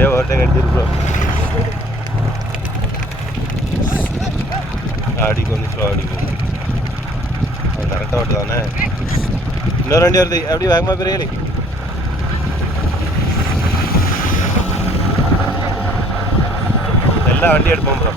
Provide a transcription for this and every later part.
இதே ஓட்டம் கடிச்சிருக்கோம். ஆடி கொஞ்சம் ஸ்லோ கொஞ்சம் கரெக்டாக ஓட்டு தானே இன்னொரு வண்டி வருது. அப்படி வேகமாக பெரிய எல்லா வண்டி எடுப்போம் ப்ரோ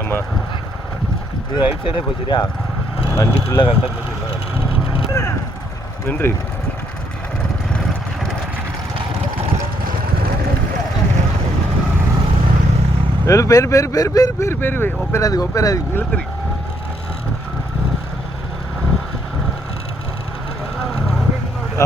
ஆமாம் இது ரைட் சைடே போச்சுரியா வண்டி ஃபுல்லாக கரெக்டாக போச்சு நின்று. பேர் பேரு பேரு பேர் பேரு பேரு பேரு ஒப்பேராது ஒப்பேராது இழுத்துரு.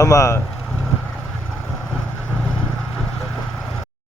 ஆமாம்